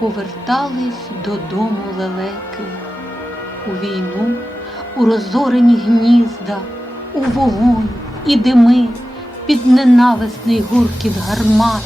повертались додому лелеки. У війну, у розорені гнізда, у вогонь і дими, під ненависний гуркіт гармат,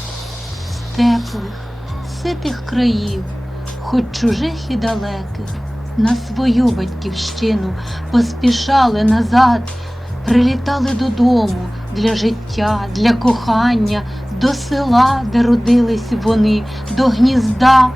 з теплих, ситих країв, хоч чужих і далеких, на свою батьківщину поспішали назад, прилітали додому для життя, для кохання, до села, де родились вони, до гнізда,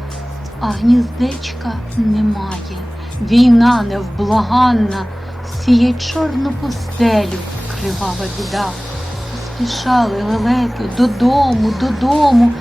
а гніздечка немає. Війна невблаганна, сіє чорну пустелю, кривава біда. Поспішали лелеки додому, додому,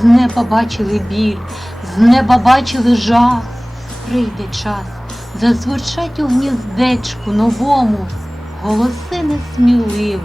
з неба бачили біль, з неба бачили жах. Прийде час, зазвучать у гніздечку новому голоси несміливих,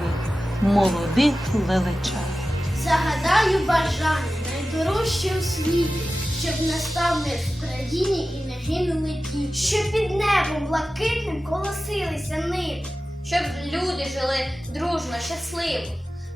молодих лелечат. Загадаю бажання найдорожче у світі, щоб настав мир в країні і не гинули діти. Щоб під небом блакитним колосилися ниви, щоб люди жили дружно, щасливо.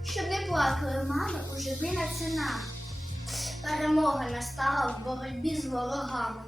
щоб не плакали мами у живі на цінах. Перемога настала в боротьбі з ворогами.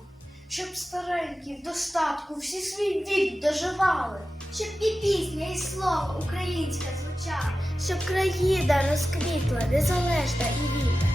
Щоб старенькі в достатку всі свій вік доживали, щоб і пісня, і слово українське звучало, щоб країна розквітла, незалежна і вільна.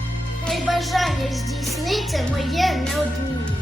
Хай бажання здійсниться моє неодмінне.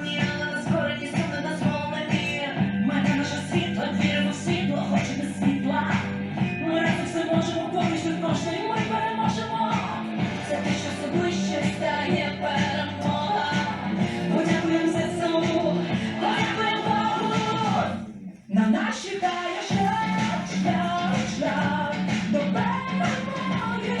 чекає шлях, шлях, шлях до перемоги.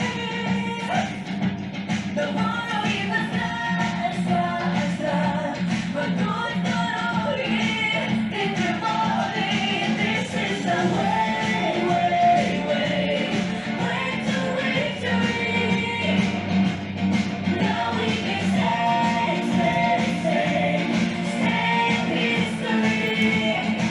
До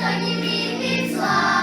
тоді мій зла.